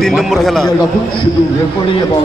তিন নম্বর খেলা। শুধু রেফারি এবং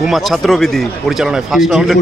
গুমা ছাত্রবিধি পরিচালনায় ফার্স্ট রাউন্ডে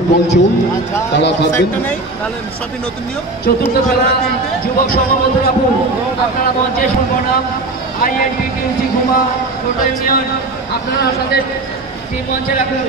তারা থাকবেন। চতুর্থ খেলা যুবক আপনারা মঞ্চে ইউনিয়ন তাদের টিম মঞ্চে রাখুন।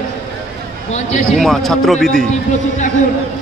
ঘুমা, ছাত্রবিধি।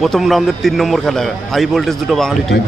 প্রথম রাউন্ডের তিন নম্বর খেলা হাই ভোল্টেজ দুটো বাঙালি টিম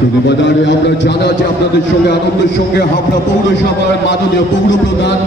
আমরা জানা যে আপনাদের সঙ্গে আনন্দের সঙ্গে হাবড়া পৌরসভার মাননীয় পৌর প্রধান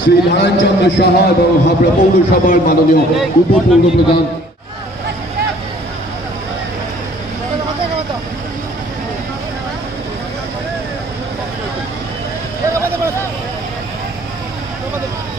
শ্রী নারায়ণচন্দ্র সাহা এবং হাবড়া পৌরসভার মাননীয় উপপৌর প্রধান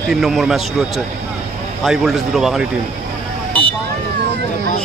তিন নম্বর ম্যাচ শুরু হচ্ছে। হাই ভোল্টেজ দুটো বাঙালি টিম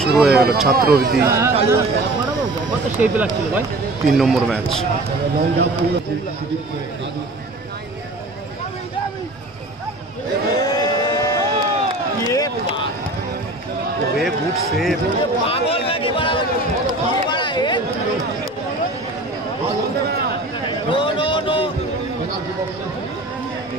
শুরু হয়ে গেল ছাত্রবিধি তিন নম্বর ম্যাচ। গুড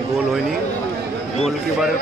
গোল হয়নি। গোলকিপারের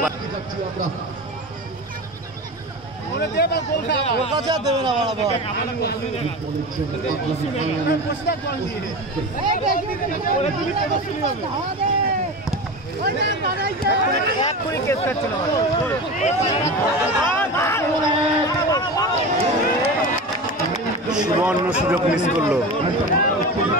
সুবর্ণ সুযোগ মিস করল।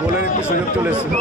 গোলের একটু সুযোগ চলে এসেছিল।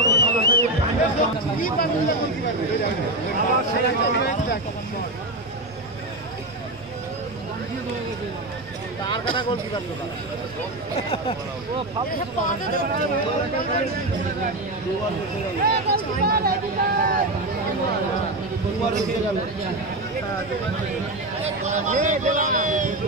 তার কথা গোল কিপার তো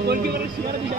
গোলকিপারের সীমানা দিশা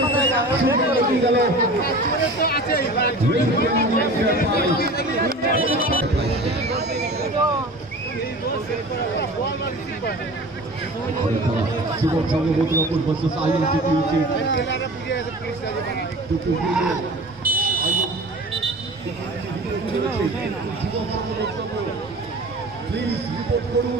যুবক সংঘ মধুরাপুর ভার্সেস আইএনটিটিউসি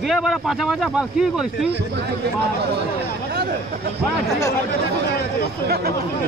দিয়ে এবারে পাঁচা পাঁচা পাল কি করিস তুই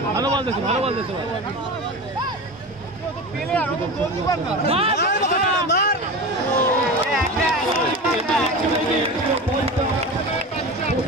ভালো বলতেছি ভালো বলতেছি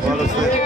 ভালো save।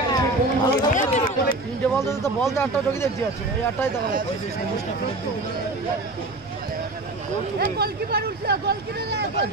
তিনটে বল দিতে বল তো আটটা চোখে দেখতে যাচ্ছে এই আটটাই দেখা যাচ্ছে গোলকিপার উঠছে গোলকিপার।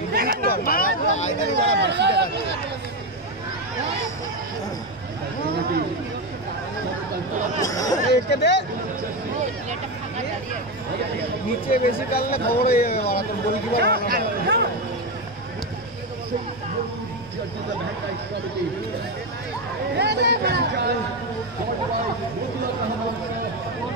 নিচে বেশি টানলে খবর হয়ে যাবে বাড়া তোর গোলকিপার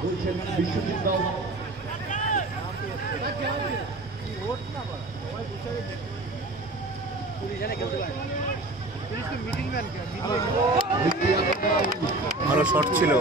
বলছেন বিশ্বজিৎ দাও ভালো শট ছিল।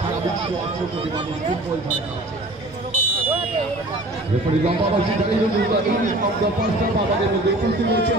সারা বিশ্ব অর্থ মানুষ ফুটবল খাচ্ছে রেফারি লম্বা বাজি জানিয়ে দিল ইংলিশ অঙ্গ পাঁচটা আমাদের মধ্যে উপস্থিত হয়েছেন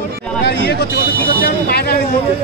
ইয়ে করছে কত কি করছে আমি পায়রা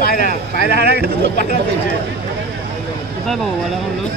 পায়রা। পায়রা হারা গেছে তো পায়রা দিয়েছে। কোথায় পাবো বলে লোক?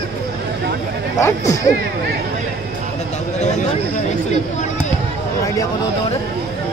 আইডিয়া কত হতে পারে?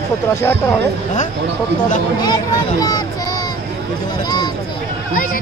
সত্তর আশি হাজার টাকা হবে। হ্যাঁ? সত্তর আশি ওই যে।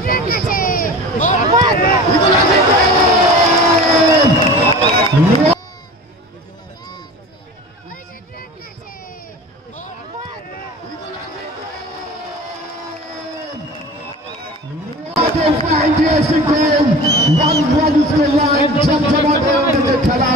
খেলা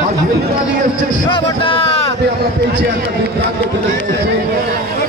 আর ভেলুরানি এসছে আমরা পেয়েছি একটা।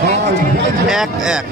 আর এক এক।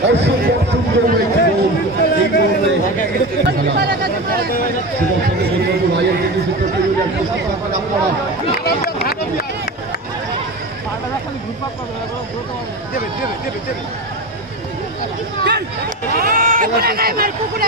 দেবে দেবে দেবে দেবে। পুকুরে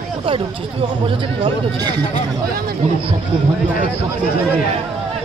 কোথায় ঢুকছিস তুই এখন বসেছিস ভালো ঢুকছিস।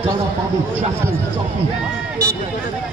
যারা পাবে চ্যাম্পিয়ন ট্রফি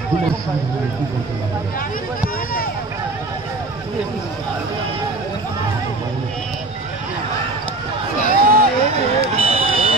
তোমার সঙ্গে কি বলতে পারবে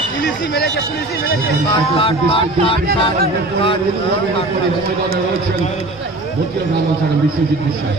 পুলিশই মেরেছে পুলিশই মেরেছে বিশ্বজিৎ বিশ্বাস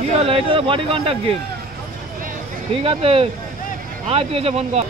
কি হলো? এটা তো বডি কন্ট্যাক্ট গেম ঠিক আছে? আয়, তুই এসে ফোন কর।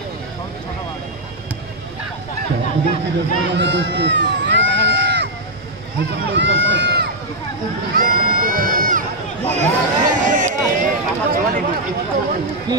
কি?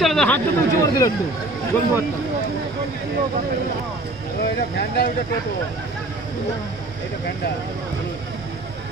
চল হাত তো উঁচু করে দিল একটু।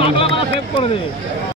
পাগলা মারা সেভ করে দে